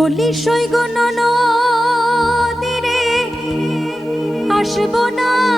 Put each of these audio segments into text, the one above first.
বলি সৈগ নদীরে আসব না।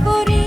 favorito.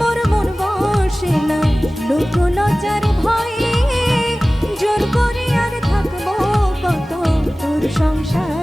মোর মন বসে না। লোক লজ্জার ভয়ে জোর করে আর থাকব কত তোর সংসার?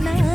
নাই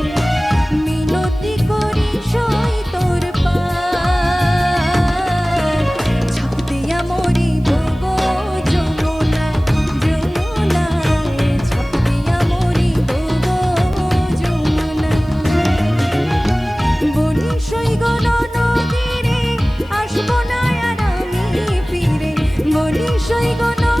নিশাই গণ